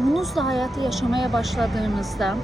ruhunuzla hayatı yaşamaya başladığınızda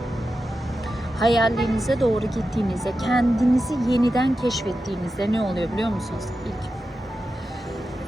hayallerinize doğru gittiğinizde, kendinizi yeniden keşfettiğinizde ne oluyor biliyor musunuz? İlk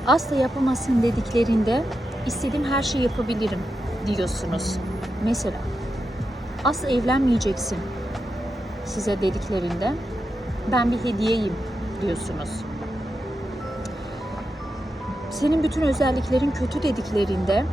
asla yapamazsın dediklerinde istediğim her şeyi yapabilirim diyorsunuz. Mesela asla evlenmeyeceksin size dediklerinde ben bir hediyeyim diyorsunuz. Senin bütün özelliklerin kötü dediklerinde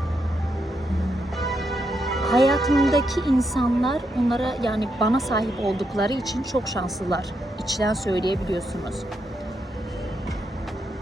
hayatımdaki insanlar onlara yani bana sahip oldukları için çok şanslılar. İçten söyleyebiliyorsunuz.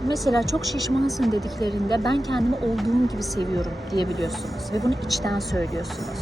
Mesela çok şişmansın dediklerinde ben kendimi olduğum gibi seviyorum diyebiliyorsunuz ve bunu içten söylüyorsunuz.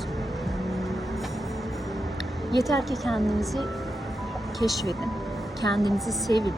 Yeter ki kendinizi keşfedin, kendinizi sevin.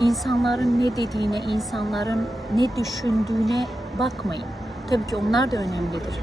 İnsanların ne dediğine, insanların ne düşündüğüne bakmayın. Tabii ki onlar da önemlidir.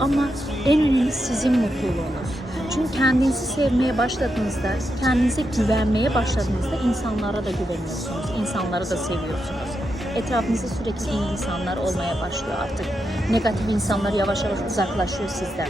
Ama en önemli sizin mutluluğunuz. Çünkü kendinizi sevmeye başladığınızda, kendinize güvenmeye başladığınızda insanlara da güveniyorsunuz. insanları da seviyorsunuz. Etrafınızda sürekli iyi insanlar olmaya başlıyor artık. Negatif insanlar yavaş yavaş uzaklaşıyor sizden.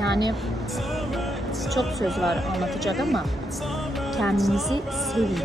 Yani çok söz var anlatacak ama kendinizi sevin.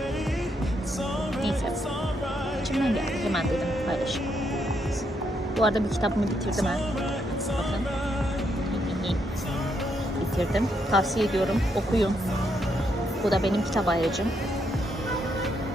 Neyse. İçimden geldi. Hemen dedim paylaşayım. Bu arada bir kitabımı bitirdim ha. Bakın. Bitirdim. Tavsiye ediyorum. Okuyun. Bu da benim kitap ayacım.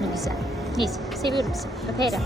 Ne güzel. Neyse. Seviyorum sizi. Öperim.